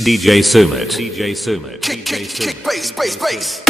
DJ Sumit. DJ Sumit. Kick, kick, kick, bass, bass, bass.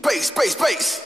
Bass, bass, bass.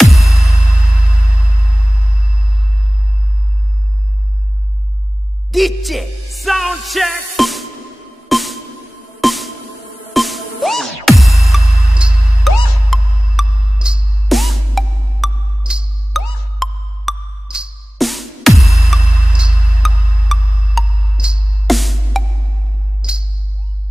DJ Sound check.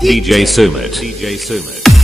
DJ Sumit. DJ Sumit.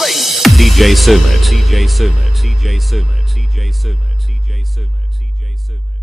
Sumit. DJ Sumit. DJ Sumit. DJ Sumit. DJ Sumit. DJ Sumit. DJ Sumit.